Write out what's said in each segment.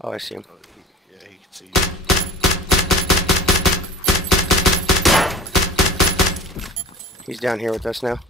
Oh, I see him. Yeah, he can see you. He's down here with us now.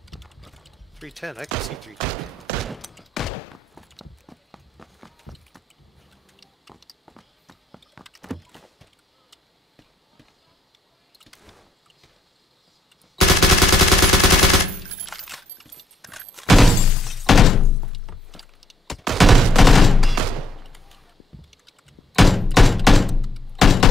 310, I can see 310.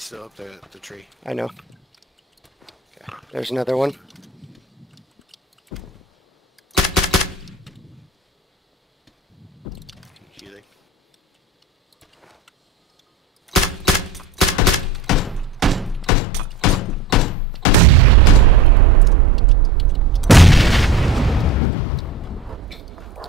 He's still up there at the tree. I know. Okay. There's another one. Healing.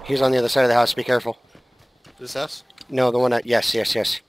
He's on the other side of the house. Be careful. This house? No, the one at... Yes, yes, yes.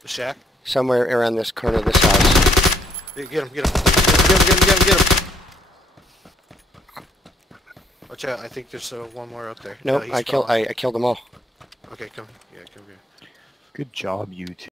The shack? Somewhere around this corner of this house. Yeah, Get him, get him. Get him, get him, get him, get him. Watch out, I think there's uh, one more up there. No, I killed. I, I killed them all. Okay, come. Yeah, come here. Good job, you two.